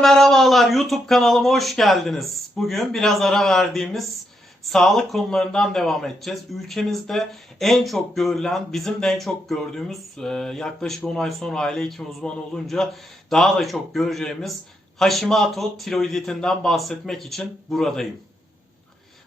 merhabalar YouTube kanalıma hoş geldiniz. Bugün biraz ara verdiğimiz sağlık konularından devam edeceğiz. Ülkemizde en çok görülen, bizim de en çok gördüğümüz e, yaklaşık 10 ay sonra aile hekim uzmanı olunca daha da çok göreceğimiz Hashimoto tiroiditinden bahsetmek için buradayım.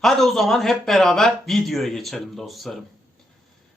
Hadi o zaman hep beraber videoya geçelim dostlarım.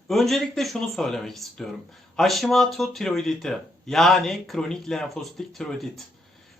Öncelikle şunu söylemek istiyorum. Hashimoto tiroiditi yani kronik lenfositik tiroidit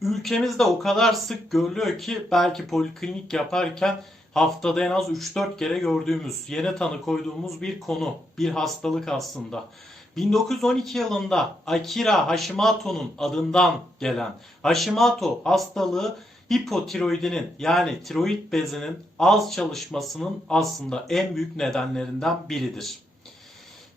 ülkemizde o kadar sık görülüyor ki belki poliklinik yaparken haftada en az 3-4 kere gördüğümüz, yeni tanı koyduğumuz bir konu, bir hastalık aslında. 1912 yılında Akira Hashimoto'nun adından gelen Hashimoto hastalığı hipotiroidinin yani tiroid bezinin az çalışmasının aslında en büyük nedenlerinden biridir.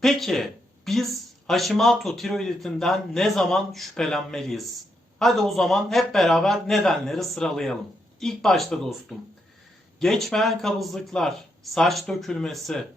Peki biz Hashimoto tiroiditinden ne zaman şüphelenmeliyiz? Hadi o zaman hep beraber nedenleri sıralayalım. İlk başta dostum. Geçmeyen kabızlıklar, saç dökülmesi,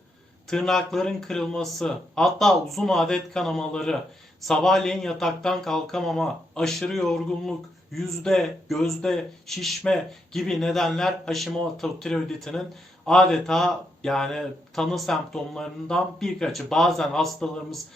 tırnakların kırılması, hatta uzun adet kanamaları, sabahleyin yataktan kalkamama, aşırı yorgunluk, yüzde, gözde, şişme gibi nedenler Hashimoto tiroiditinin adeta yani tanı semptomlarından birkaçı. Bazen hastalarımız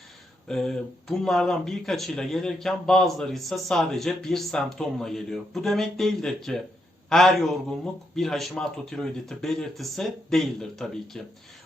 bunlardan birkaçıyla gelirken bazıları ise sadece bir semptomla geliyor. Bu demek değildir ki her yorgunluk bir Hashimoto tiroiditi belirtisi değildir tabii ki.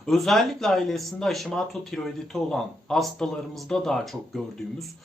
Özellikle ailesinde Hashimoto tiroiditi olan hastalarımızda daha çok gördüğümüz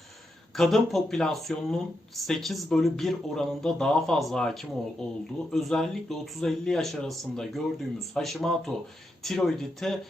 kadın popülasyonunun 8 bölü 1 oranında daha fazla hakim ol- olduğu, özellikle 30-50 yaş arasında gördüğümüz Hashimoto tiroiditi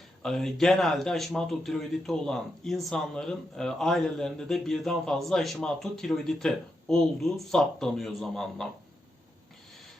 genelde Hashimoto tiroiditi olan insanların e, ailelerinde de birden fazla Hashimoto tiroiditi olduğu saptanıyor zamanla.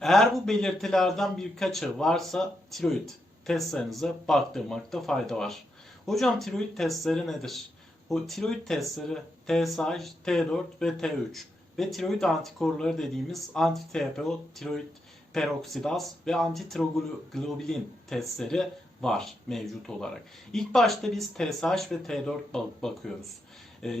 Eğer bu belirtilerden birkaçı varsa tiroid testlerinize baktırmakta fayda var. Hocam tiroid testleri nedir? O tiroid testleri TSH, T4 ve T3 ve tiroid antikorları dediğimiz anti-TPO, tiroid peroksidaz ve antitroglobulin testleri var mevcut olarak. İlk başta biz TSH ve T4 bak- bakıyoruz. E,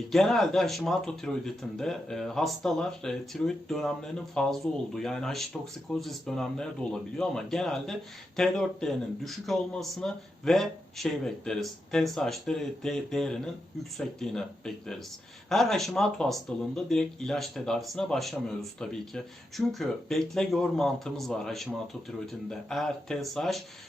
Genelde Hashimoto tiroiditinde e, hastalar e, tiroid dönemlerinin fazla olduğu yani Hashitoksikozis dönemleri de olabiliyor ama genelde T4 düşük olmasını ve şey bekleriz. TSH de- de- değerinin yüksekliğini bekleriz. Her Hashimoto hastalığında direkt ilaç tedavisine başlamıyoruz tabii ki. Çünkü bekle gör mantığımız var Hashimoto tiroidinde. Eğer TSH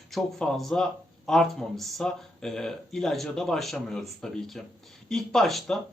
çok fazla artmamışsa e, ilaca da başlamıyoruz tabii ki. İlk başta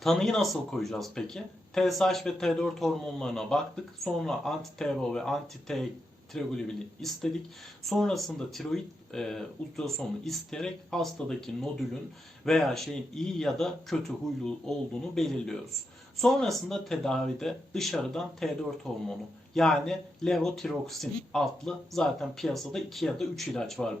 tanıyı nasıl koyacağız peki? TSH ve T4 hormonlarına baktık. Sonra anti-TRO ve anti-T tiroglobulin istedik. Sonrasında tiroid e, ultrasonu isteyerek hastadaki nodülün veya şeyin iyi ya da kötü huylu olduğunu belirliyoruz. Sonrasında tedavide dışarıdan T4 hormonu yani levotiroksin adlı zaten piyasada 2 ya da 3 ilaç var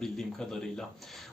bildiğim kadarıyla.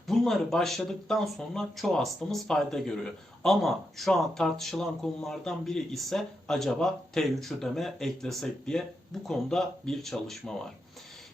Bunları başladıktan sonra çoğu hastamız fayda görüyor. Ama şu an tartışılan konulardan biri ise acaba T3'ü de mi eklesek diye bu konuda bir çalışma var.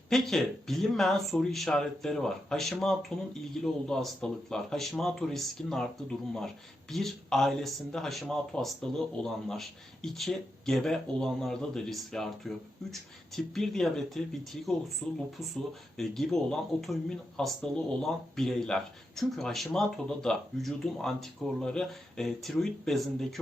Peki bilinmeyen soru işaretleri var. Hashimoto'nun ilgili olduğu hastalıklar, Hashimoto riskinin arttığı durumlar. Bir, ailesinde Hashimoto hastalığı olanlar. İki, gebe olanlarda da risk artıyor. Üç, tip 1 diyabeti, vitiligosu, lupusu e, gibi olan otoimmün hastalığı olan bireyler. Çünkü Hashimoto'da da vücudun antikorları e, tiroid bezindeki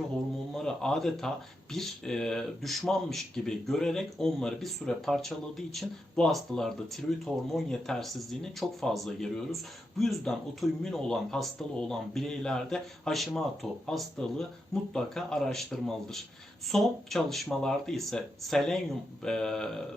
hormonları adeta bir e, düşmanmış gibi görerek onları bir süre parçaladığı için bu hastalarda tiroid hormon yetersizliğini çok fazla görüyoruz. Bu yüzden otoimmün olan hastalığı olan bireylerde Hashimoto hastalığı mutlaka araştırmalıdır. Son çalışmalarda ise selenyum e,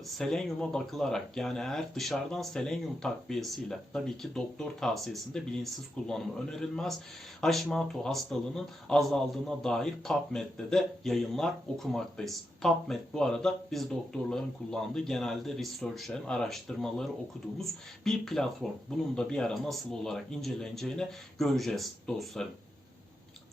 selenyuma bakılarak yani eğer dışarıdan selenyum takviyesiyle tabii ki doktor tavsiyesinde bilinçsiz kullanımı önerilmez. Hashimoto hastalığının azaldığına dair PubMed'de de yayınlar okumaktayız. PubMed bu arada biz doktorların kullandığı genelde researchlerin araştırmaları okuduğumuz bir platform. Bunun da bir ara nasıl olarak inceleneceğini göreceğiz dostlarım.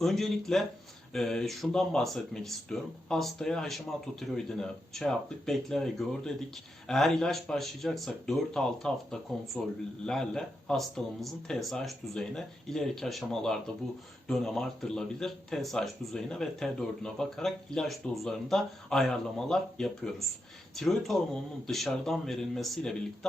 Öncelikle Ee, şundan bahsetmek istiyorum. Hastaya Hashimoto tiroidini şey yaptık, bekle ve gör dedik. Eğer ilaç başlayacaksak 4-6 hafta kontrollerle hastalığımızın TSH düzeyine ileriki aşamalarda bu dönem arttırılabilir. TSH düzeyine ve T4'üne bakarak ilaç dozlarında ayarlamalar yapıyoruz. Tiroid hormonunun dışarıdan verilmesiyle birlikte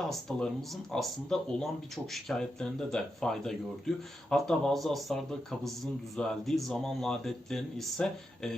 hastalarımızın aslında olan birçok şikayetlerinde de fayda gördüğü, hatta bazı hastalarda kabızlığın düzeldiği, zamanla adetlerin ise e,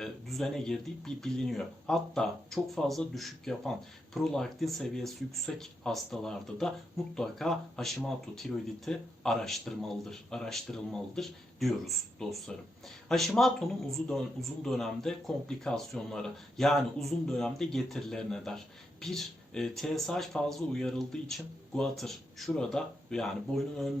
düzene girdiği bir biliniyor. Hatta çok fazla düşük yapan prolaktin seviyesi yüksek hastalarda da mutlaka Hashimoto tiroiditi araştırmalıdır, araştırılmalıdır diyoruz dostlarım. Hashimoto'nun uzun, dön- uzun dönemde komplikasyonları yani uzun dönemde getirileri neler? Bir, e, TSH fazla uyarıldığı için guatr şurada yani boynun ön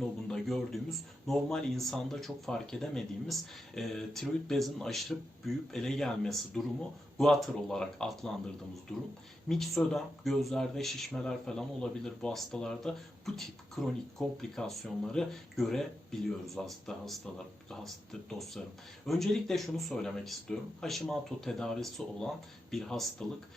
lobunda gördüğümüz normal insanda çok fark edemediğimiz e, tiroid bezinin aşırı büyüyüp ele gelmesi durumu guatr olarak adlandırdığımız durum. Miksödem, gözlerde şişmeler falan olabilir bu hastalarda. Bu tip kronik komplikasyonları görebiliyoruz hasta hastalar, hasta dostlarım. Öncelikle şunu söylemek istiyorum. Hashimoto tedavisi olan bir hastalık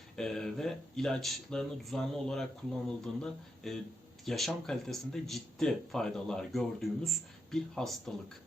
e, ve ilaçlarını düzenli olarak kullanıldığında e, yaşam kalitesinde ciddi faydalar gördüğümüz bir hastalık.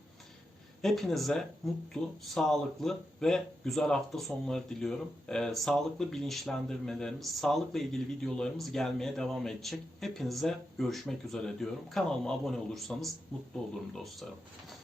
Hepinize mutlu, sağlıklı ve güzel hafta sonları diliyorum. Ee, sağlıklı bilinçlendirmelerimiz, sağlıkla ilgili videolarımız gelmeye devam edecek. Hepinize görüşmek üzere diyorum. Kanalıma abone olursanız mutlu olurum dostlarım.